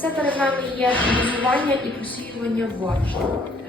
Це перед нами є дозування і просіювання борошна.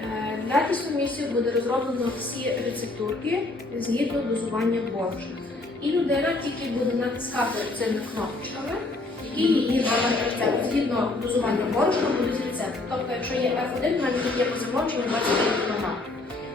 Е, Для тістомісів буде розроблено всі рецептурки згідно дозування борошна. І людина тільки буде натискати цими кнопочками, які її номер рецепту. Згідно дозування борошна будуть рецепти. Тобто, якщо є F1, навіть є по замовченню 29 кг.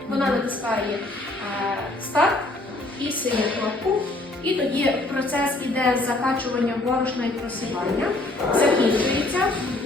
Вона натискає е, старт і синю кнопку. І тоді процес іде закачування борошна і просівання. Закінчується.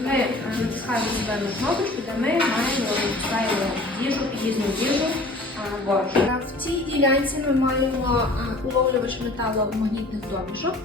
Ми е, натискаємо зелену кнопочку, де ми маємо натискаємо їжу, під'їзну їжу е, борошна. В цій ділянці ми маємо е, уловлювач металомагнітних домішок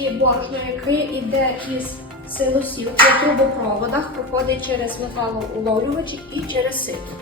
і борошно, яке йде із силосів по трубопроводах, проходить через металоуловлювачі і через сито.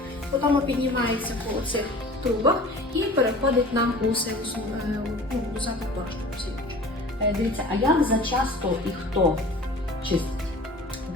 Потім піднімається по цих трубах і переходить нам у силосу е, ну, у запах борошна посілювач. Е, Дивіться, а як зачасто і хто чистить?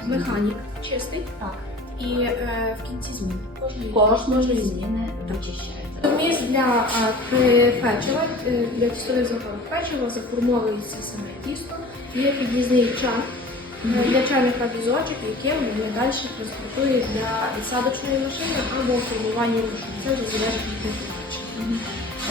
Механік чистий, так. І е, в кінці зміни. Кожної Кожної зміни вичищається. Міст для е, печива, е, для тістових заготовок печива заформовується саме тісто. Є під'їзний чан е, для чайника візочок, яким вони далі транспортують для відсадочної машини або формування рушин. Це вже залежить від технічки.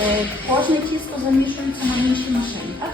Е, Кожне тісто замішується на іншій машині, так?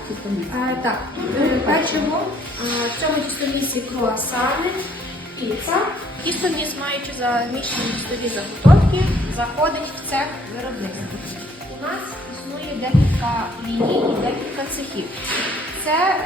Е, Так, е, печиво, е, в цьому тістомісі круасани, піца. Тістоміс, маючи заміщені тістові заготовки, заходить в цех виробництва. У нас існує декілька ліній і декілька цехів. Це е,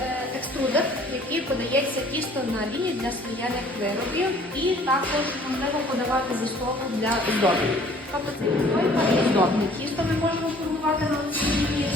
е, екструдер, який подається тісто на лінії для слоєних виробів, і також можливо подавати застосовку для оздоблення. Тобто це відстойка і оздобне тісто ми можемо формувати на цій лінії.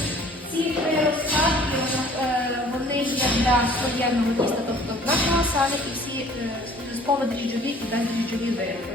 Ці три е, вони є для слоєного тіста, тобто на круасани і всі е, зразково-дріжджові і бездріжджові вироби.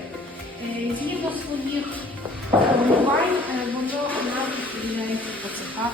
Згідно своїх формувань, воно у нас відрізняється по цехах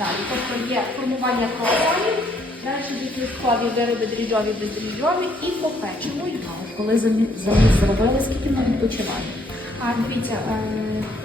далі. Тобто є формування круасанів, далі листкові вироби дріжджові, бездріжджові і по печиву. Коли замі- заміс зробили, скільки ми відпочиваємо? А дивіться, е,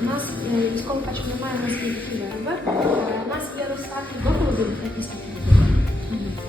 у нас е, військовий немає, у нас є вироби. Е, У нас є розкладки до холодильника та після.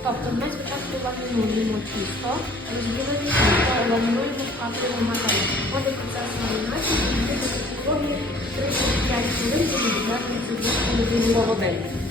Тобто ми спочатку ламінуємо тісто, розділимо тісто, ламінуємо шкафуємо матеріал. Входить процес ламінації, і ми до технології 35 хвилин буде відвертися від холодильного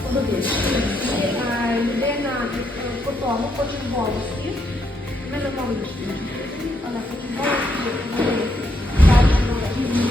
Е, людина по тому хоче волості. Ми не можемо але потім волості ми ставимо рівні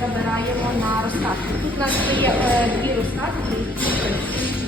забираємо на розкатку. Тут у нас є дві розкатки,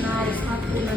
на розкатку на.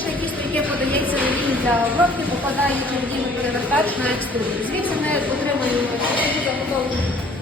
Ще тісто, яке подається на лінію для обробки, попадає в лінію перевертач на екструдер. Звідси ми отримуємо таку заготовку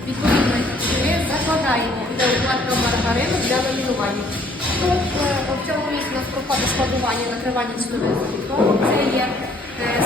відповідної товщини, закладаємо для укладка маргарину для ламінування. Е, в цьому місці у нас проходить складування, накривання заготовок. Це є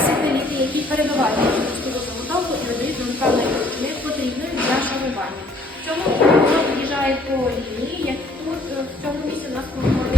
сильні ліки, які перебивають тістову заготовку і надають нам певної потрібної для шарування. В цьому воно виїжджає по лінії, як тут е, в цьому місці у нас проходить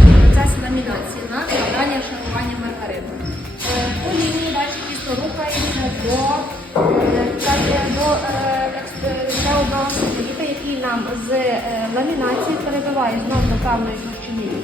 ламінації перебиває знову до певної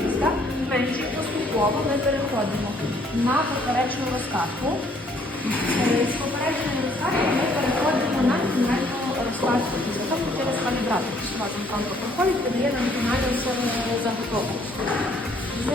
тіста. Менше поступово ми переходимо на поперечну розкатку. Е, З попередньої розкатки ми переходимо на фінальну розкатку. Тобто через калібратор тістова зампанка проходить, видає нам фінальну заготовку. З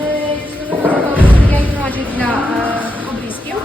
заготовками для е, обрізків.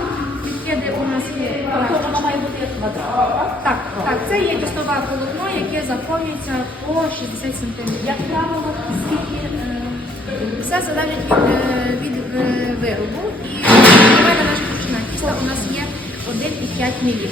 Відкиди у нас є Тобто має бути як квадрат, так? так, це є тістове полотно, заповнюється по 60 см. Як правило, скільки е, Все залежить від, е, від е, виробу і мінімальна наша товщина тіста у нас є 1,5 мм.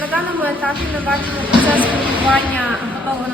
На даному етапі ми бачимо процес формування готового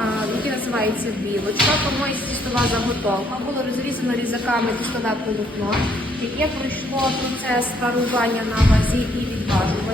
а, який називається білочка. Формується тістова заготовка, було розрізано різаками тістове полотно, яке пройшло процес парування на вазі і відважування.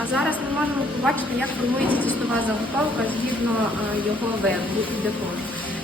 А зараз ми можемо побачити, як формується тістова заготовка згідно е, його виробу і декору.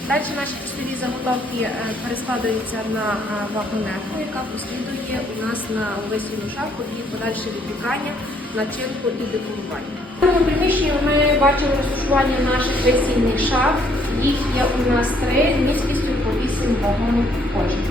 Далі наші тістові заготовки е, перескладаються на е, вагонетку, яка послідує у нас на весільну шапку і подальше випікання, начинку і декорування. В цьому приміщенні ми бачимо розташування наших весільних шаф. Їх є у нас три міськістю по 8 вагонів кожен.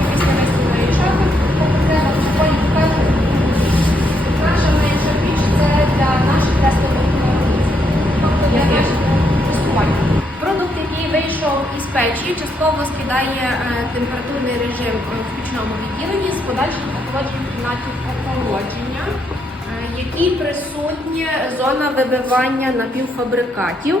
Печі частково скидає е, температурний режим в пічному відділенні з подальшим охолодженням кімнатів охолодження, е, який присутня зона вибивання напівфабрикатів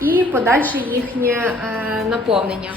і подальше їхнє е, наповнення.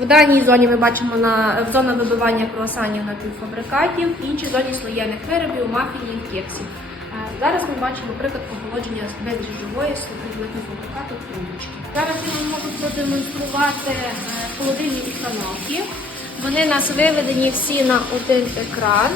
В даній зоні ми бачимо на в зона вибивання круасанів напівфабрикатів, в іншій зоні слоєних виробів, мафінів, кексів. Зараз ми бачимо приклад охолодження бездріжджової напівфабрикату трубочки. Зараз я вам можу продемонструвати е, холодильні установки. Вони нас виведені всі на один екран.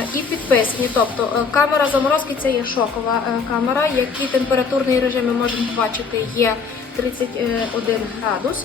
Е, І підписані, тобто е, камера заморозки це є шокова камера, які температурний режим ми можемо побачити є 31 градус.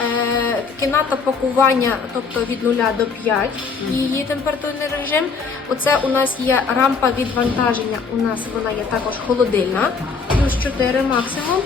Е, Кімната пакування, тобто від 0 до 5, її температурний режим. Оце у нас є рампа відвантаження. У нас вона є також холодильна, плюс 4 максимум.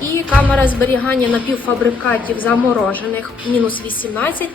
І камера зберігання напівфабрикатів заморожених мінус 18.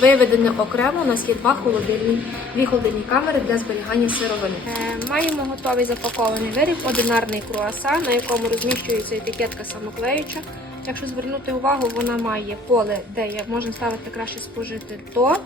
Виведене окремо. У нас є два холодильні, дві холодильні камери для зберігання сировини. Е, маємо готовий запакований виріб, одинарний круасан, на якому розміщується етикетка самоклеюча. Якщо звернути увагу, вона має поле, де є, можна ставити краще спожити до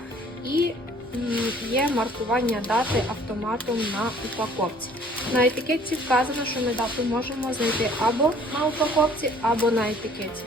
і є маркування дати автоматом на упаковці. На етикетці вказано, що ми дату можемо знайти або на упаковці, або на етикетці.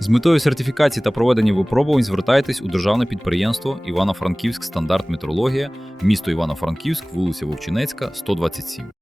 З метою сертифікації та проведення випробувань звертайтесь у державне підприємство Івано-Франківськ стандарт метрологія, місто Івано-Франківськ, вулиця Вовчинецька, 127.